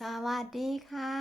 สวัสดีค่ะ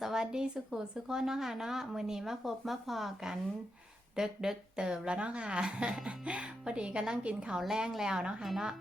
สวัสดีสุขุสุขคนเนาะค่ะเนาะมื้อนี้มาพบมาพอกันเดึกเดึกๆเติบแล้วเนาะค่ะ พอดีกำลังกินข้าวแรงแล้วเนาะค่ะเนาะ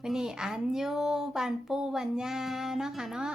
มื้อนี้อันอยู่บ้านปู่บ้านย่าเนาะค่ะเนาะ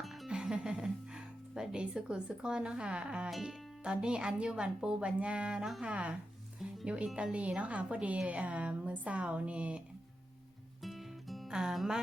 สวัสดีสุขุสุขคนเนาะค่ะอ่าตอนนี้อันอยู่บ้านปู่บ้านย่าเนาะค่ะอยู่อิตาลีเนาะค่ะพอดีอ่ามื้อเช้านี่อ่า มา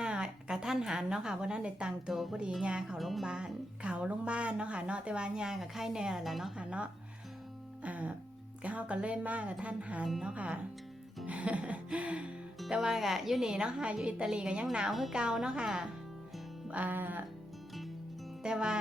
กระท่านหันเนาะค่ะเพราะนั้นได้ตังตัวพอดียาเขาโรงพยาบาลเขาโรงพยาบาลเนาะค่ะเนาะแต่ว่ายากับไข้แน่แหละเนาะค่ะเนาะอ่าก็เฮาก็เลยมากกับท่านหันเนาะค่ะ แต่ว่าก็อยู่นี่เนาะค่ะอยู่อิตาลีก็ยังหนาวคือเก่าเนาะค่ะอ่าแต่ว่า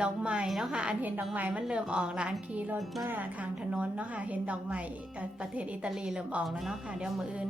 ดอกไม้เนาะค่ะ อันเห็นดอกไม้มันเริ่มออกแล้วอันขี่รถมาข้างถนนเนาะค่ะ เห็นดอกไม้เอ่อประเทศอิตาลีเริ่มออกแล้วเนาะค่ะ เดี๋ยวมื้ออื่น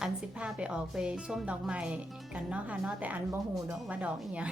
อันสิพาไปออกไปชมดอกไม้กันเนาะค่ะเนาะแต่อันบ่ฮู้ดอกว่าดอกอีหยัง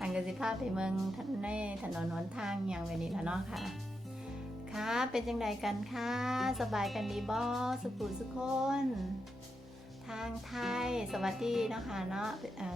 อันก็สิพาไปเมืองทนในถนนหนทางอย่างแบบนี้แล้วเนาะค่ะค่ะเป็นจังไดกันค่ะสบายกันดีบ่สุขุสุขคนทางไทยสวัสดีเนาะค่ะเนาะ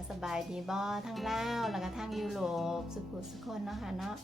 สบายดีบ่ทางลาวแล้วก็ทางยุโรปสุขุสุขคนเนาะค่ะเนาะ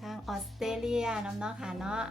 ทางออสเตรเลียน้ำเนาะค่ะเนาะ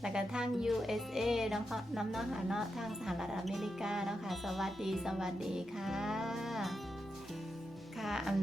แล้วก็ทาง USA น้ำเนาะน้ำเนาเนาะทางสหรัฐอเมริกาเนาะค่ะ สวัสดีสวัสดีค่ะ ค่ะอัน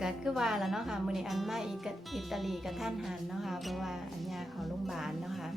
ก็คือว่าแล้วเนาะค่ะมื้อนี้อันมาอีกอิตาลีกับท่านหันเนาะค่ะ เพราะว่าอันยาเขาโรงพยาบาลเนาะค่ะ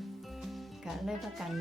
ก็เลยพากัน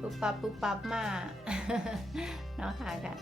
ปุ๊บปั๊บปุ๊บปั๊บมาเนาะค่ะก็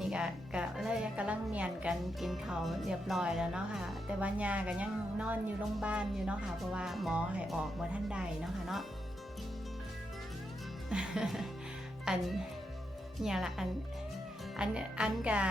นี่ก็ก็เลยกำลังเมียนกันกินเขาวเรียบร้อยแล้วเนาะค่ะ แต่ว่ายาก็ยังนอนอยู่โรงพยาบาลอยู่เนาะค่ะ เพราะว่าหมอให้ออกบ่ท่านใดเนาะค่ะเนาะอันเนี่ยละอันอันอันกะ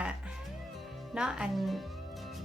เนาะอัน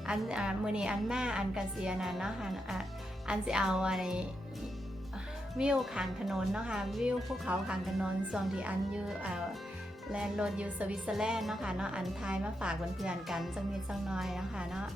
อันอ่ามือนี้อันมาอันกะเสียนะเนาะค่ะอะอันสิเอาอะไรวิวข้างถนนเนาะค่ะวิวภูเขาข้างถนนส่วนที่อันอยู่อ่า แลนด์โรถอยู่สวิตเซอร์แลนด์เนาะค่ะเนาะอันทายมาฝากเพื่อนๆกันสักนิดสักน้อยเนาะค่ะเนาะ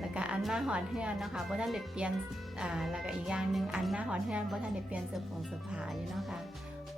แล้วก็อันมาหอนเฮือนเนาะค่ะเพราะท่านเด็ดเปลี่ยนอ่าแล้วก็อีกอย่างหนึ่งอันมาหอนเฮือนเพราะท่านเด็ดเปลี่ยนเสื้อผงเสื้อผ้าอยู่เนาะค่ะ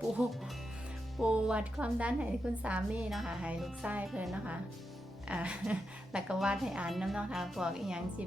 ปูปูวัดความดันให้คุณสามีเนาะค่ะให้ลูกชายเพิ่นเนาะค่ะอ่าแล้วก็วัดให้อันน้ำเนาะค่ะพวกอีหยังสิ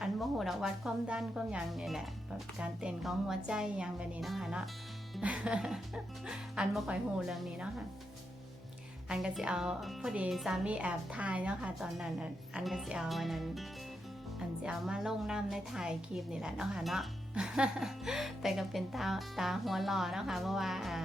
อันบ่ฮู้ดอกวัดความดันความหยังนี่แหละการเต้นของหัวใจหยังแบบนี้เนาะค่ะเนาะอันบ่ค่อยฮู้เรื่องนี้เนาะค่ะ อันก็สิเอาพอดีสามีแอบถ่ายเนาะค่ะตอนนั้นอันก็สิเอาอันนั้น อันสิเอามาลงน้ำในถ่ายคลิปนี่แหละเนาะค่ะเนาะแต่ก็เป็นตาตาหัวหล่อเนาะค่ะเพราะว่าอ่า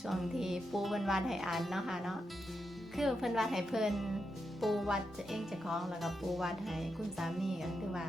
ช่วงที่ปูเพิ่นวาดให้อ่านเนาะค่ะเนาะคือเพิ่นวาดให้เพิ่นปูวัดจะเองจะคล้องแล้วก็ปูวัดให้คุณสามีก็คือว่า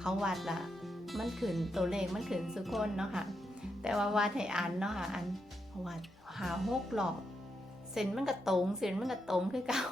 เขาวัดละมันขึ้นตัวเลขมันขึ้นสุกคนเนาะค่ะ แต่ว่าวาดให้อ่านเนาะค่ะอันวัดหาหกหลอก เส้นมันก็ตรงเส้นมันก็ตรงคือเก่า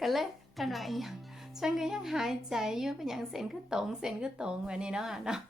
กันเลยกันว่าอีหยังฉันก็ยังหายใจอยู่เป็นอย่างเส้นคือตรงเส้นคือตรงแบบนี้เนาะเนาะ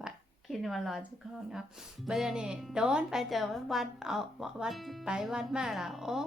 ว่าคิดว่ารอเจุกของเนาะเมื่อนี้โดนไปเจอวัดเอาวัดไปวัดมาล้วโอ้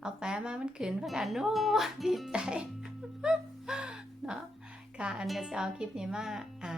เอาแปมามันขืนพระกันโอ้ดีใจเนาะค่ะอันก็จะเอาคลิปนี้มาอ่า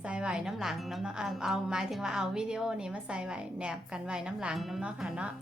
ใส่ไว้น้ำหลังน้ำเนาะเอาหมายถึงว่าเอาวิดีโอนี้มาใส่ไว้แนบกันไว้น้ำหลังน้ำเนาะค่ะเนาะ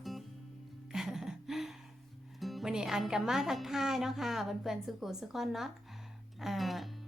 วันนี้อันกับมาทักทายเนาะค่ะเพื่อนๆสุขุสุขคนเนาะ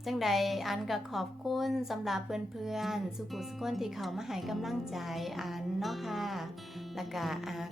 จังใดอันก็ขอบคุณสำหรับเพื่อนๆสุขุสุขคนที่เขามาให้กำลังใจอันเนาะค่ะ แล้วก็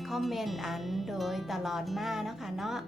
คอมเมนต์อันโดยตลอดมาเนาะค่ะเนาะ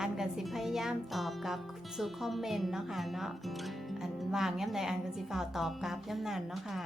อันก็สิพยายามตอบกลับสู่คอมเมนต์เนาะค่ะเนาะ วางย่ำใดอันก็สิฝ่าตอบกลับย่ำนั้นเนาะค่ะ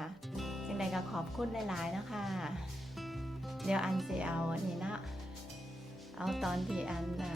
จังใดก็ขอบคุณหลายๆเนาะค่ะ เดี๋ยวอันสิเอาอันนี้เนาะเอาตอนที่อันอ่า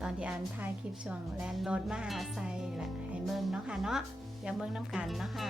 ตอนที่อันถ่ายคลิปช่วงแลนรถมาหาไซแหละให้เมืองเนาะค่ะเนาะเดี๋ยวเมืองน้ำกันเนาะค่ะ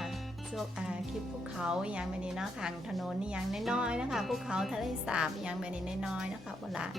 ช่วงอ่าคลิปภูเขาอย่างแบบนี้เนาะข้างถนนนี่อย่างน้อยๆนะคะภูเขาทะเลสาบอย่างแบบนี้น้อยๆนะคะโบราณ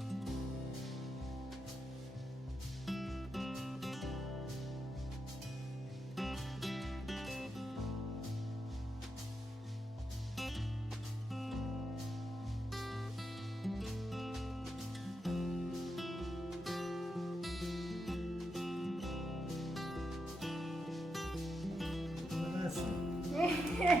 Che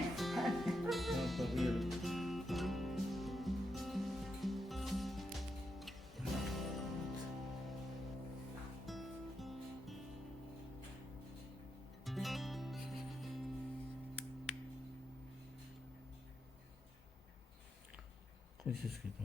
c'è scritto?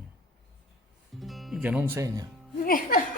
Mica non segna.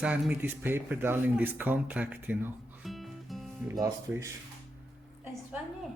sign me this paper, darling, this contract, you know? Your last wish. It's funny.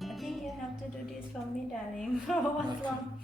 I think you have to do this for me, darling. What's wrong?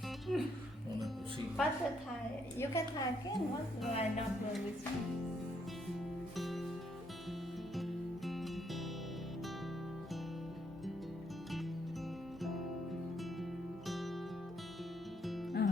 Non è così. But the Thai, you can Thai again. What do I not do this one?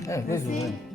Eh, questo Sì. è.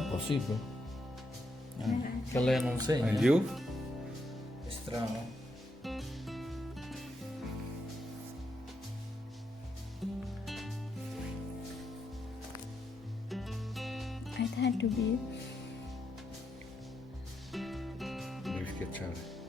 É possível. É. Que ela é, não sei. Né? Viu? Estranho, né? I've had to be. Deixa que tchau.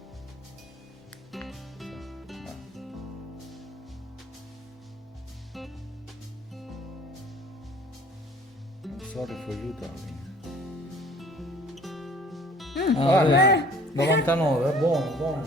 Ah, vedi? 99, è buono, buono.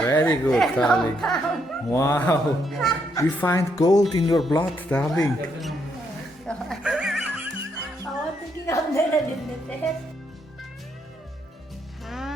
Very good, darling. Wow. We find gold in your blood, darling. I was thinking of that I didn't test ค่ะ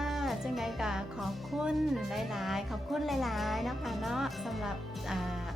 จังไดก็ขอบคุณหลายๆ ขอบคุณหลายๆนะคะเนาะสำหรับอ่า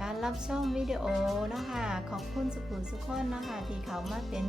การรับชมวิดีโอเนาะคะขอบคุณสุขุมสุขคนเนาะคะที่เขามาเป็น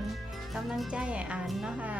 กำลังใจให้อ่านเนาะค่ะ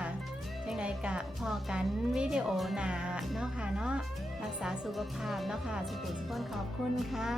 จังไดก็พอกันวิดีโอหนาเนาะค่ะเนาะรักษาสุขภาพเนาะค่ะสุขุสุขนขอบคุณค่ะ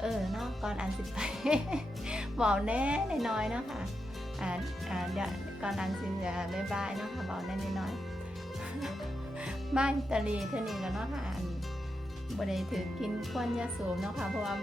เออเนาะก่อนอ่านสิไปบอกแน่น้อยๆเนาะค่ะอ่าอ่าเดี๋ยวก่อนอ่านสิเดี๋ยวบ๊ายบายเนาะค่ะบอกแน่น้อยๆบ้านตาลีเท่านี้แล้วเนาะค่ะอันบ่ได้ถือกินควนยาสูบเนาะค่ะเพราะว่า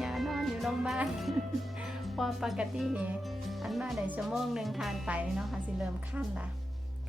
ยานอนอยู่โรงพยาบาล เพราปกตินี่อันมาได้ชั่วโมงหนึ่งทานไปเนาะค่ะสิเริ่มขั้นละ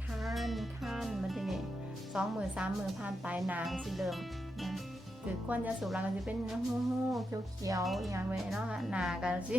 ขั้นขั้นมันทีนี้สองมือสามมือผ่านไปนางสิเริ่มนะถือควนยาสูบแล้วก็จะเป็นหูหูเขียวๆอหย่างไว้เนาะค่ะหนาก็สิ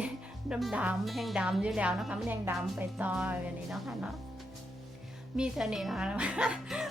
ดำดำแห้งดำอยู่แล้วนะคะมันแห้งดำไปต่ออย่างนี้เนาะค่ะเนาะมีเท่านี้นะคะ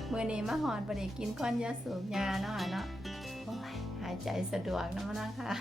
เมื่อนี้มาหอนประเดี๋ยวกินก้อนยาสูบยาเนาะค่ะเนาะหายใจสะดวกนะนะคะ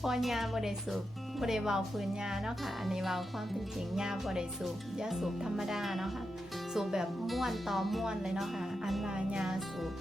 พอยาบ่ได้สูบ บ่ได้เบาพื้นยาเนาะค่ะอันนี้เบาความเป็นจริงยาบ่ได้สูบยาสูบธรรมดาเนาะค่ะสูบแบบม้วนต่อม้วนเลยเนาะค่ะอันลายาสูบ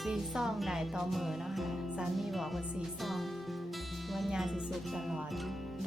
ซีซองได้ต่อมือเนาะค่ะสามีบอกว่าซีซองวันยาสิสูบตลอด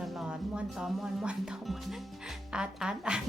ตลอดม้วนต่อม้วนม้วนต่อม้วนอัดอัดอัด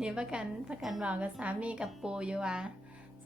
นี่ประกันประกันบอกกับสามีกับปูอยู่ว่า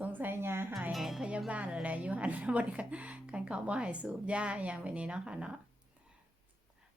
สงสัยยาหายให้พยาบาลอะไรอยู่หันบริการการเขาบ่ให้สูบยาอย่างแบบนี้เนาะค่ะเนาะ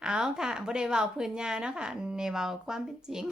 เอาค่ะบ่ได้เว้าพื้นยาเนาะค่ะในเว้าความเป็นจริง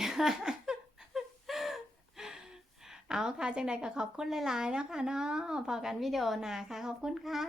เอาค่ะจังใดก็ขอบคุณหลายๆนะคะเนาะพอกันวิดีโอหน้าค่ะ ขอบคุณค่ะ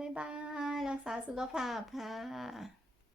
บ๊ายบาย รักษาสุขภาพค่ะ